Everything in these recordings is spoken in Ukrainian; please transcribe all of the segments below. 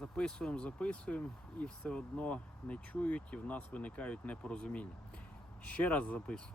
Записуємо, записуємо і все одно не чують, і в нас виникають непорозуміння. Ще раз записую.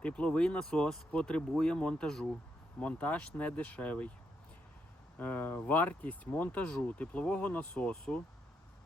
Тепловий насос потребує монтажу. Монтаж не дешевий. Е, вартість монтажу теплового насосу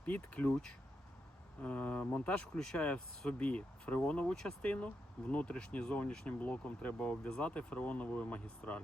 під ключ. Е, монтаж включає в собі фреонову частину. Внутрішній зовнішнім блоком треба обв'язати фреоновою магістраль.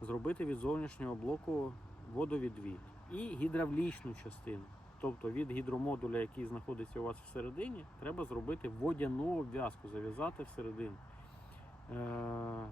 Зробити від зовнішнього блоку водовідвід і гідравлічну частину. Тобто від гідромодуля, який знаходиться у вас всередині, треба зробити водяну обв'язку, зав'язати всередину. Е-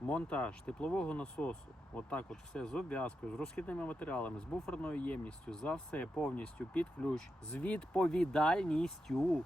монтаж теплового насосу, отак от все з обв'язкою, з розхідними матеріалами, з буферною ємністю, за все повністю під ключ, з відповідальністю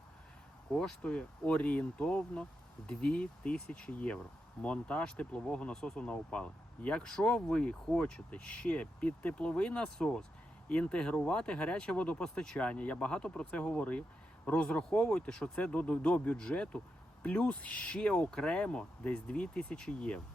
коштує орієнтовно 2000 євро. Монтаж теплового насосу на опалення. Якщо ви хочете ще під тепловий насос інтегрувати гаряче водопостачання, я багато про це говорив. Розраховуйте, що це до, до, до бюджету, плюс ще окремо десь 2000 євро.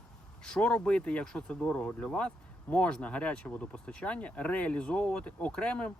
Що робити, якщо це дорого для вас? Можна гаряче водопостачання реалізовувати окремим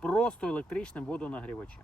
просто електричним водонагрівачем.